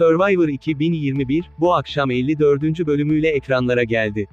Survivor 2021, bu akşam 54. bölümüyle ekranlara geldi.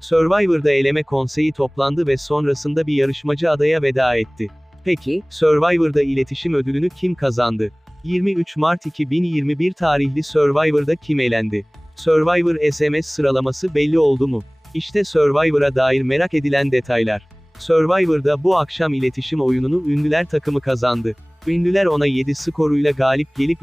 Survivor'da eleme konseyi toplandı ve sonrasında bir yarışmacı adaya veda etti. Peki, Survivor'da iletişim ödülünü kim kazandı? 23 Mart 2021 tarihli Survivor'da kim elendi? Survivor SMS sıralaması belli oldu mu? İşte Survivor'a dair merak edilen detaylar. Survivor'da bu akşam iletişim oyununu ünlüler takımı kazandı. Ünlüler ona 7 skoruyla galip gelip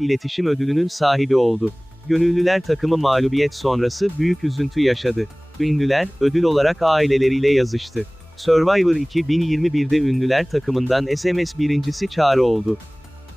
iletişim ödülünün sahibi oldu. Gönüllüler takımı mağlubiyet sonrası büyük üzüntü yaşadı. Ünlüler, ödül olarak aileleriyle yazıştı. Survivor 2021'de ünlüler takımından SMS birincisi Çağrı oldu.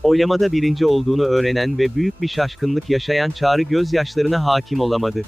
Oylamada birinci olduğunu öğrenen ve büyük bir şaşkınlık yaşayan Çağrı gözyaşlarına hakim olamadı.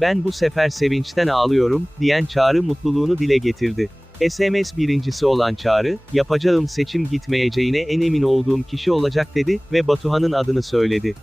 Ben bu sefer sevinçten ağlıyorum, diyen Çağrı mutluluğunu dile getirdi. SMS birincisi olan Çağrı, yapacağım seçim gitmeyeceğine en emin olduğum kişi olacak dedi ve Batuhan'ın adını söyledi.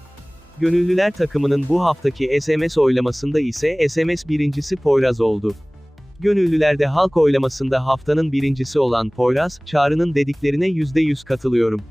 Gönüllüler takımının bu haftaki SMS oylamasında ise SMS birincisi Poyraz oldu. Gönüllülerde halk oylamasında haftanın birincisi olan Poyraz, Çağrı'nın dediklerine %100 katılıyorum.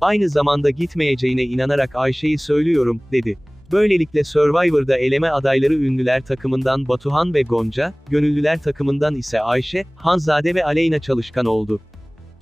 Aynı zamanda gitmeyeceğine inanarak Ayşe'yi söylüyorum, dedi. Böylelikle Survivor'da eleme adayları ünlüler takımından Batuhan ve Gonca, gönüllüler takımından ise Ayşe, Hanzade ve Aleyna Çalışkan oldu.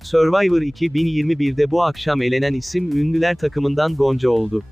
Survivor 2021'de bu akşam elenen isim ünlüler takımından Gonca oldu.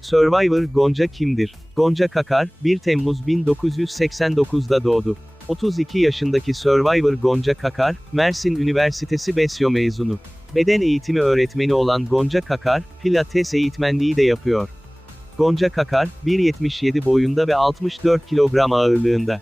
Survivor Gonca kimdir? Gonca Kakar, 1 Temmuz 1989'da doğdu. 32 yaşındaki Survivor Gonca Kakar, Mersin Üniversitesi Besyo mezunu. Beden eğitimi öğretmeni olan Gonca Kakar, Pilates eğitmenliği de yapıyor. Gonca Kakar, 1.77 boyunda ve 64 kilogram ağırlığında.